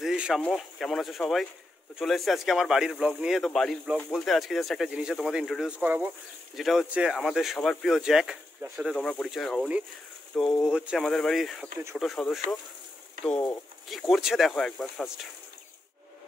দিদি সাম্য কেমন আছো সবাই? তো চলে এসেছি আজকে আমার বাড়ির ব্লগ নিয়ে। তো বাড়ির ব্লগ বলতে আজকে জাস্ট একটা জিনিসে তোমাদের ইন্ট্রোডিউস করাবো যেটা হচ্ছে আমাদের সবার প্রিয় জ্যাক। যার সাথে তোমরা পরিচয় হওনি। তো ও হচ্ছে আমাদের বাড়ির সবচেয়ে ছোট সদস্য। তো কি করছে দেখো একবার ফার্স্ট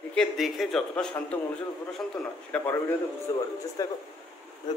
একে দেখে যতটা শান্ত মনে হচ্ছে ততটা শান্ত না সেটা পরের ভিডিওতে বুঝতে পারবে। জাস্ট দেখো,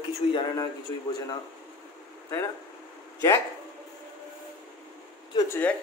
কিছুই জানে না কিছুই বোঝে না। তাই না? জ্যাক? কি হচ্ছে জ্যাক?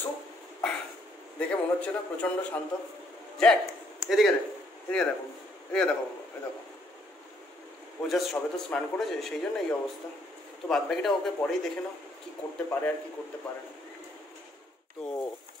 সো দেখে মনে হচ্ছে না প্রচণ্ড শান্ত। জ্যাক, এদিকে দেখ, এদিকে দেখো এদিকে দেখো এই দেখো। ও জাস্ট সবে তো স্নান করেছে, সেই জন্য এই অবস্থা। তো বাদ বাকিটা ওকে পরেই দেখে নাও, কি করতে পারে আর কি করতে পারে না। তো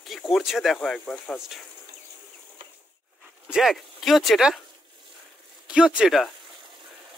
কি করছে দেখো একবার ফার্স্ট জ্যাক, কি হচ্ছে এটা? কি হচ্ছে এটা?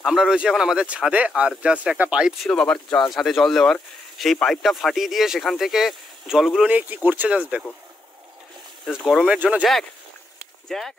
আমরা রয়েছি এখন আমাদের ছাদে, আর জাস্ট একটা পাইপ ছিল বাবার ছাদে জল দেওয়ার। সেই পাইপটা ফাটিয়ে দিয়ে সেখান থেকে জলগুলো নিয়ে কি করছে জাস্ট দেখো। জাস্ট গরমের জন্য জ্যাক জ্যাক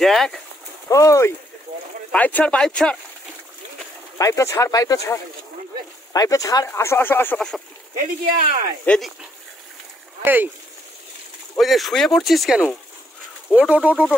জ্যাক ওই! পাইপ ছাড় পাইপ ছাড়! পাইপটা ছাড় পাইপটা ছাড়! পাইপটা ছাড়! আসো আসো আসো আসো! এদিকে আয়। এদিক এই, ওই যে শুয়ে পড়ছিস কেন? ওট ওট ওট ওট।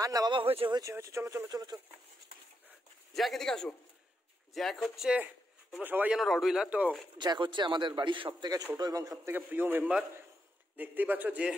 আর না, বাবা, হয়েছে হয়েছে হয়েছে। চলো চলো চলো চলো। জ্যাক, এদিকে আসো। জ্যাক হচ্ছে, তোমরা সবাই জানো রডউইলার তো জ্যাক হচ্ছে আমাদের বাড়ির সব থেকে ছোট এবং সব থেকে প্রিয় মেম্বার। দেখতেই পাচ্ছ যে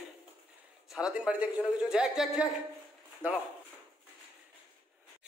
সারাদিন বাড়িতে কিছু না কিছু জ্যাক জ্যাক জ্যাক! দাঁড়াও।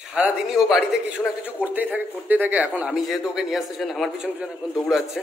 সারাদিনই ও বাড়িতে কিছু না কিছু করতেই থাকে করতেই থাকে। এখন আমি যেহেতু ওকে নিয়ে আসতেছেন আমার পিছন পিছন এখন দৌড়াচ্ছে।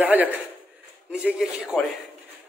দেখা যাক, নিচে গিয়ে কি করে।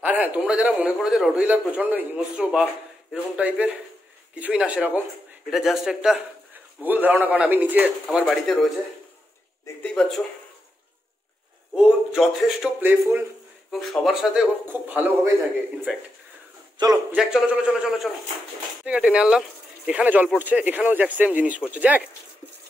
আর হ্যাঁ তোমরা যারা মনে করো যে রডউইলার প্রচণ্ড হিংস্র বা এরকম টাইপের কিছুই না সেরকম, এটা জাস্ট একটা ভুল ধারণা, কারণ আমি নিচে আমার বাড়িতে রয়েছে। দেখতেই পাচ্ছ, ও যথেষ্ট প্লেফুল এবং সবার সাথে ও খুব ভালোভাবেই থাকে ইনফ্যাক্ট চলো, যাক, চলো চলো চলো চলো চলো। ঠিক আছে, টেনে আনলাম। এখানে জল পড়ছে, এখানেও জ্যাক সেম জিনিস করছে জ্যাক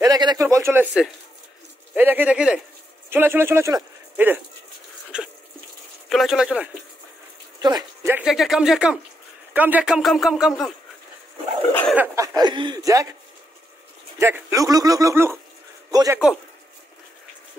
এ দেখে দেখ, তোর বল চলে এসছে। এই দেখে দেখে দেখ দেখ। চলে চলে চলে চলে। এই দেখ। চলে চলে চলে। চলে। Jack Jack Jack come Jack come. Come Jack come come come come come. Jack Jack look look look look look. Go Jack go.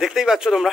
দেখতেই পাচ্ছ তোমরা।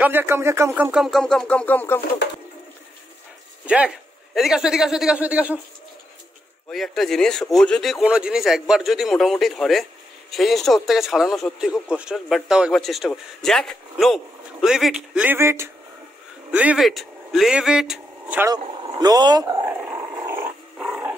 Come Jack come Jack come come come come come come come come. Come Jack এদিকে আসো এদিকে আসো এদিকে আসো এদিকে আসো। ওই একটা জিনিস ও যদি কোনো জিনিস একবার যদি মোটামুটি ধরে সেই জিনিসটা ওর থেকে ছাড়ানো সত্যি খুব কষ্টের বাট তাও একবার চেষ্টা কর। Jack no leave it leave it leave it leave it ছাড়ো। No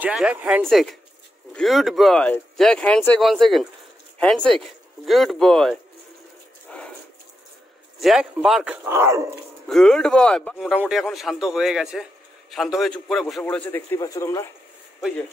Jack handshake good boy Jack handshake one second handshake good boy Jack bark good boy মোটামুটি এখন শান্ত হয়ে গেছে শান্ত হয়ে চুপ করে বসে পড়েছে দেখতেই পাচ্ছ তোমরা। ওই যে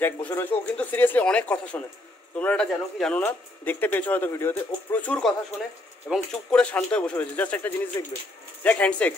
জ্যাক বসে রয়েছে। ও কিন্তু সিরিয়াসলি অনেক কথা শোনে। তোমরা এটা জানো কি জানো না? দেখতে পেয়েছ হয়তো ভিডিওতে। ও প্রচুর কথা শোনে এবং চুপ করে শান্ত হয়ে বসে রয়েছে। জাস্ট একটা জিনিস দেখবে। Jack handshake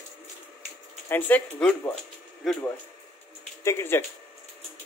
handshake good boy good boy take it Jack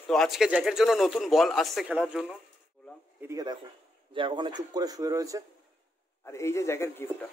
তো আজকে জ্যাকের জন্য নতুন বল আসছে খেলার জন্য। বললাম, এদিকে দেখো। জ্যাক ওখানে চুপ করে শুয়ে রয়েছে। আর এই যে জ্যাকের গিফটটা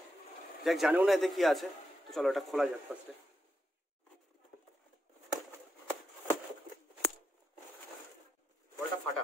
জ্যাক জানেও না এতে কি আছে। তো চলো এটা খোলা যাক ফার্স্টে বলটা ফাটা।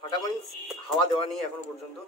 ফাটা মিন্স হাওয়া দেওয়া নেই এখনও পর্যন্ত।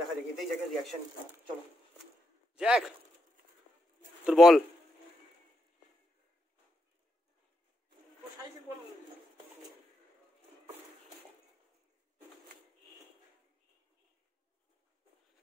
দেখা যাক, এতেই জ্যাকের রিয়াকশন চলো। জ্যাক, তোর বল।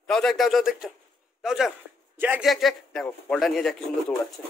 দাও জ্যাক, দাও যাও দেখছ দাও যা জ্যাক জ্যাক জ্যাক। দেখো, বলটা নিয়ে জ্যাক কি সুন্দর দৌড়াচ্ছে।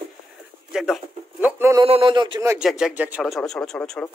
জ্যাক, দাও। No no no no no no Jack Jack Jack, ছাড়ো ছাড়ো ছাড়ো ছাড়ো ছাড়ো।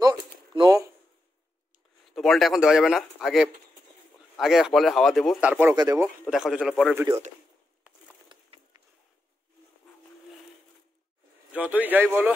নো নো বলটা এখন দেওয়া যাবে না। আগে আগে বলের হাওয়া দেবো, তারপর ওকে দেবো। তো দেখা হচ্ছে চলো পরের ভিডিওতে। যতই যাই বলো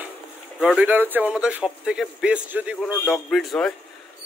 রডিটার হচ্ছে আমার মতো সব থেকে বেস্ট যদি কোনো ডগ ব্রিডস হয়,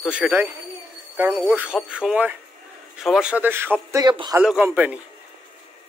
তো সেটাই। কারণ ও সব সময় সবার সাথে সব থেকে ভালো কোম্পানি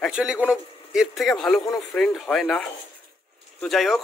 অ্যাকচুয়ালি কোনো, এর থেকে ভালো কোনো ফ্রেন্ড হয় না। তো যাই হোক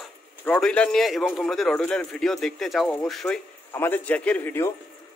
রডউইলার নিয়ে এবং তোমরা যদি রডউইলার ভিডিও দেখতে চাও, অবশ্যই আমাদের জ্যাকের ভিডিও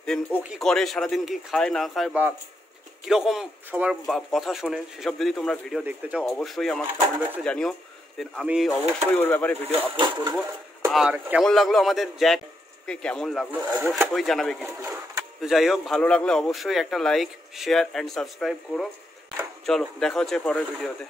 দেন ও কি করে, সারাদিন কি খায়, না খায়, বা কীরকম সবার কথা শোনে, সেসব যদি তোমরা ভিডিও দেখতে চাও, অবশ্যই আমাকে কমেন্ট বক্সে জানিও। দেন আমি অবশ্যই ওর ব্যাপারে ভিডিও আপলোড করব। আর কেমন লাগল আমাদের জ্যাককে কেমন লাগল, অবশ্যই জানাবে কিন্তু। তো যাই হোক, ভালো লাগলে অবশ্যই একটা লাইক শেয়ার অ্যান্ড সাবস্ক্রাইব করো। চলো, দেখা হচ্ছে পরের ভিডিওতে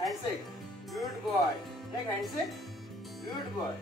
handshake good boy handshake good boy